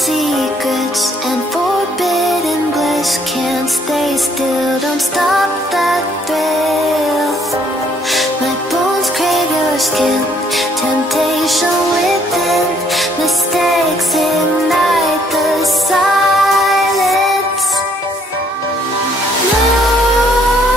Secrets and forbidden bliss, can't stay still, don't stop that thrill. My bones crave your skin, temptation within, mistakes ignite the silence.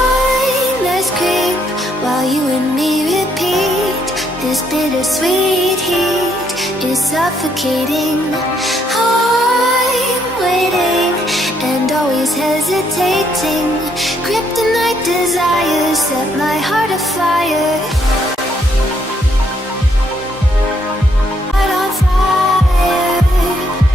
Nightmares creep while you and me repeat. This bittersweet heat is suffocating. Waiting and always hesitating. Kryptonite desires set my heart afire.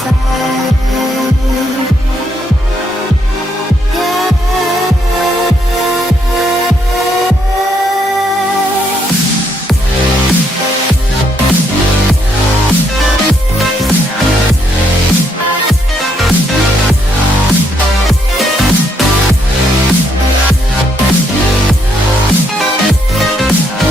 Fire.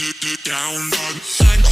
Down, down,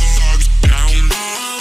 down, down.